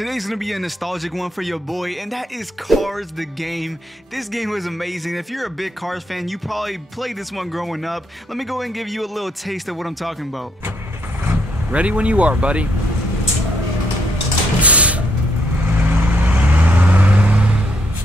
Today's gonna be a nostalgic one for your boy, and that is Cars the game. This game was amazing. If you're a big Cars fan, you probably played this one growing up. Let me go ahead and give you a little taste of what I'm talking about. Ready when you are, buddy.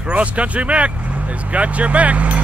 Cross Country Mack has got your back.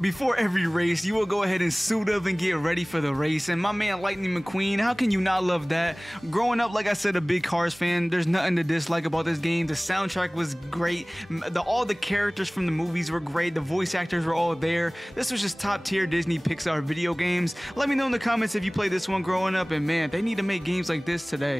Before every race, you will go ahead and suit up and get ready for the race. And my man Lightning McQueen, how can you not love that? Growing up, like I said, a big Cars fan, there's nothing to dislike about this game. The soundtrack was great. The, all the characters from the movies were great. The voice actors were all there. This was just top tier Disney Pixar video games. Let me know in the comments if you played this one growing up. And man, they need to make games like this today.